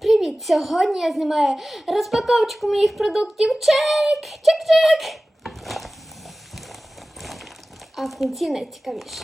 Привіт! Сьогодні я знімаю розпаковочку моїх продуктів. Чек! Чек-чек! А в кінці найцікавіше.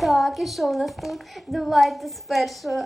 Так, і що у нас тут? Давайте спершу,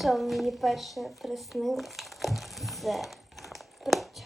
що мені перше приснилось. Це причарс.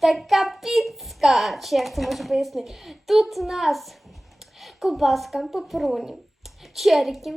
Така піцка! Чи як це можу пояснити? Тут у нас ковбаска, пепроні, черіки,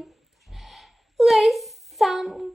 лейс сам.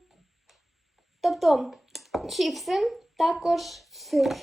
Тобто чіпси, також сир.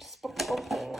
Розпаковуємо.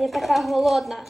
Я така голодна.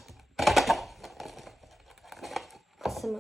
Сама.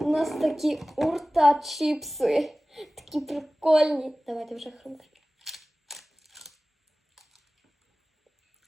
У нас такі урта чіпси. Такі прикольні. Давайте вже хрумкати.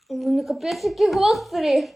Вони капець які гострі.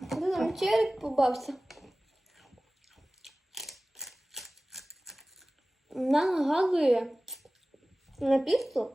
Де там череп побався? Вона нагадує на піцу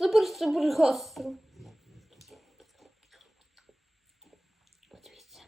супер-супер гостру. Дивіться.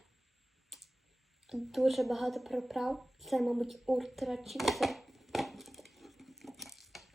Дуже багато приправ. Це, мабуть, ультра чіпси.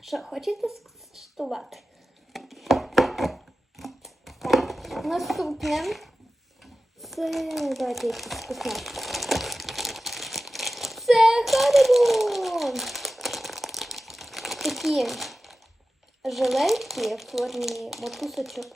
Що, хочете скуштувати? Наступне. Це давайте якісь вкусняшки. Це харибо! Такі жилетки в формі мотузочок.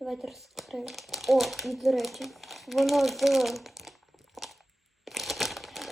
Давайте розкриємо. О, і до речі, воно з.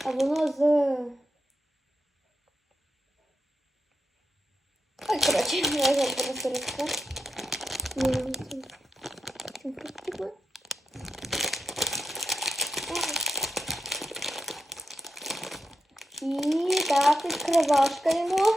А воно з. Ой, коротше, я зараз просто розкрию. Ні, ні, ні. Чим прикупила? І так, відкривашкаємо.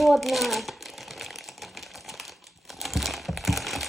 Згодна.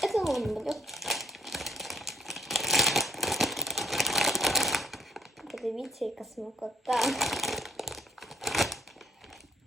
Это он буде. Подивіться, яка смакота.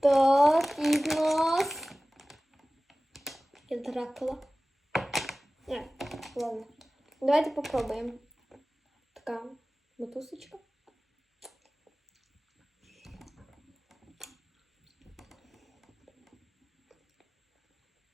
Так, і в нас. Я Дракула. Не, ладно. Давайте попробуємо. Така мотузочка.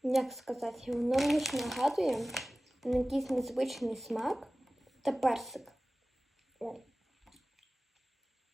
Як сказати, воно мені нагадує на якийсь незвичний смак та персик. О.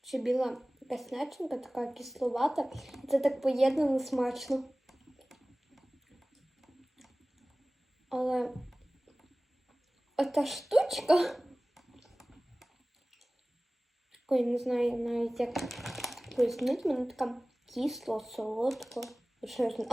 Чи біла якась така кисловата. Це так поєднано смачно. ота штучка. Ой, не знаю навіть як пояснити, вона така кисла, солодка, жирна.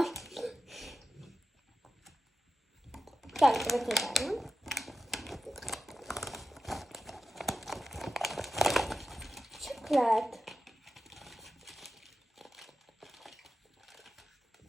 Так, давайте далі. Чоклад.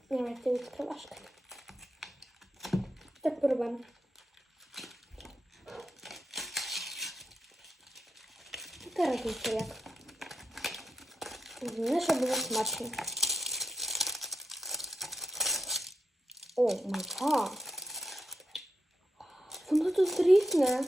Давайте відкривашка. Так пробуємо. Разниця як? Головне, щоб було смачно. О, май гад. Воно тут різне.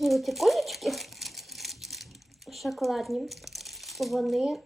І оці кулечки шоколадні, вони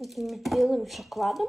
з білим шоколадом.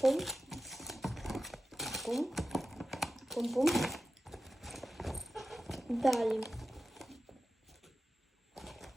Пум. Пум. Пум-пум. Далі.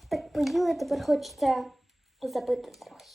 Так поїли, тепер хочеться запити трохи.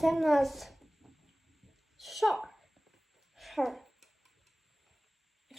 Це в нас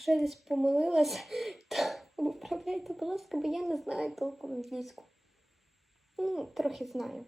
якщо я десь помилилася, то виправляйте, будь ласка, бо я не знаю толком англійську. Ну, трохи знаю.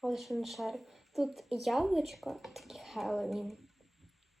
Але ще не шарю. Тут яблучко, такий Хеллоуін.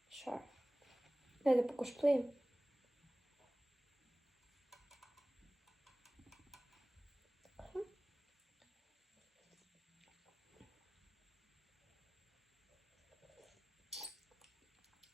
Шар. Давайте покуштуємо.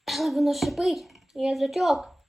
Але воно шипить, язичок.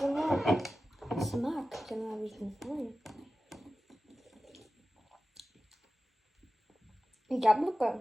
А, смак, я навіть не знаю. Яблуко.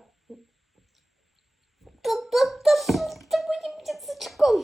Та та та що з твоїм язичком?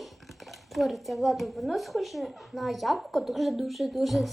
Твориться, ладно, воно схоже на яблуко, дуже-дуже-дуже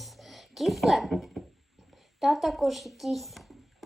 кисле. Та також якийсь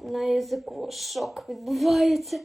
на язику шок відбувається.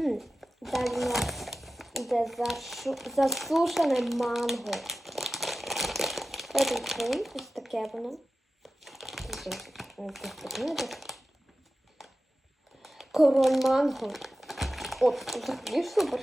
Далі у нас йде засушене манго. Відкриємо. Ось таке воно. Король манго. От, взагалі супер.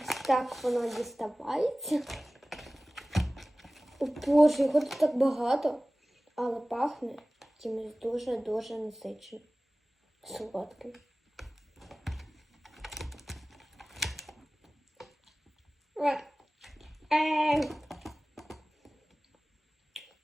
Ось так воно діставається. О Боже, його тут так багато, але пахне чимось дуже-дуже насиченим. Солодким.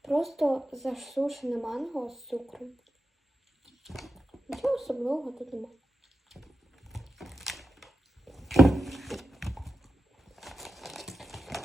Просто засушене манго з цукром. Нічого особливого тут нема.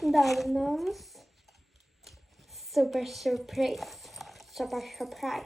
Далі у нас супер сюрприз. Супер сюрприз.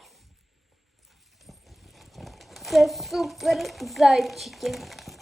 Це супер зайчики,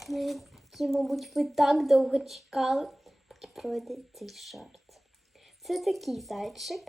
на які, мабуть, ви так довго чекали, поки пройде цей шорт. Це такий зайчик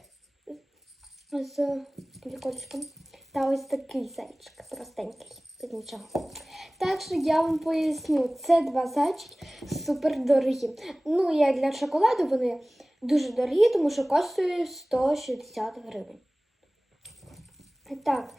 з кулікочком. Та ось такий зайчик, простенький, тут нічого. Так що я вам поясню, це два зайчики супер дорогі. Ну, як для шоколаду вони дуже дорогі, тому що коштує 160 гривень. Так,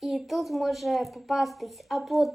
і тут може попастись або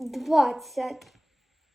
20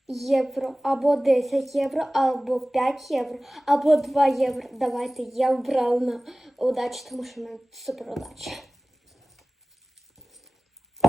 євро, або 10 євро, або 5 євро, або 2 євро. Давайте я вбрала на удачу, тому що в мене супер удача.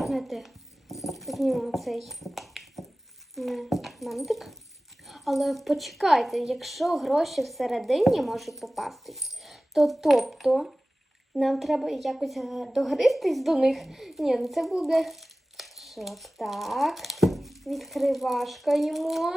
Знаєте, знімемо цей е, мантик. Але почекайте, якщо гроші всередині можуть попастись, то тобто нам треба якось е, догристись до них. Ні, ну це буде що так. Відкривашкаємо.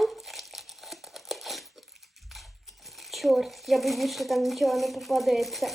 Чорт, я боюсь, що там нічого не попадеться.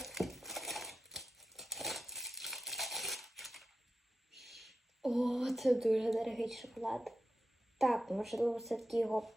О, це дуже дорогий шоколад. Так, можливо, все-таки його.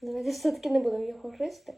Давайте все-таки не будемо його гристи.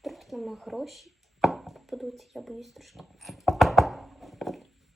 Вдруг нема гроші. Попадуться, я боюсь трошки.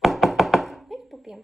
Давайте поп'ємо.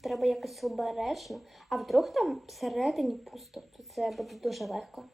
Треба якось обережно. А вдруг там всередині пусто, то це буде дуже легко.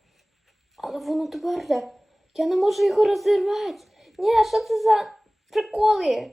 Але воно тверде. Я не можу його розірвати. Ні, що це за приколи?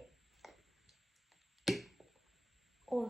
О?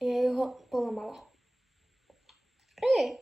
Я його поламала. Ей!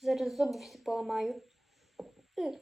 Зараз зуби всі поламаю. Ей.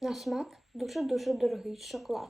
На смак дуже-дуже дорогий шоколад.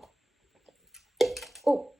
О!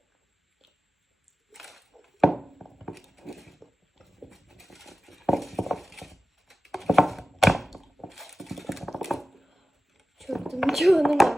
Чорт, там нічого немає.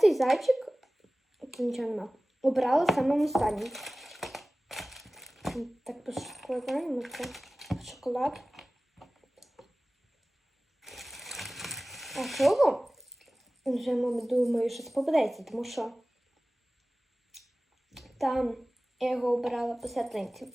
Цей зайчик, тут нічого нема, обрала самим останнім. Так пошкодаємо це шоколад. А цього вже, мабуть, думаю, що попадеться, тому що там я його обирала посерединці.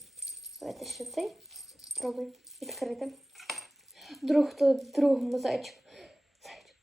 Давайте ще цей спробуй відкрити. Друг то другому зайчику. Зайчик.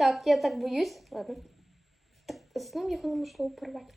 Так, я так боюсь. Ладно. Так, знову його неможливо порвати.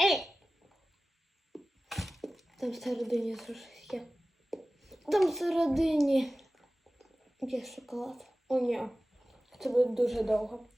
Ей! Там всередині щось є. Там всередині є шоколад. О, ні. Це буде дуже довго.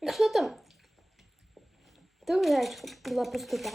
Якщо там друга гречка була пустота,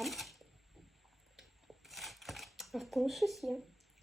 а в тому щось є.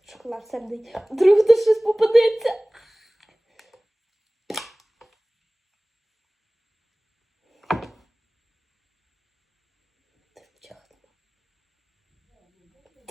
Шоколад сердить. Вдруг тут щось попадеться.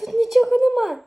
Тут нічого нема.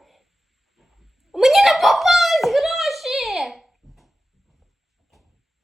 Мені не попались гроші!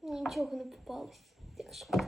Нічого не попалось. Як шкода.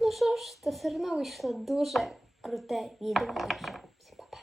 Ну що ж, це все одно вийшло дуже круте відео. Так що всім па-па.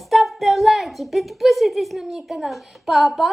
Ставте лайки, підписуйтесь на мій канал. Па-па!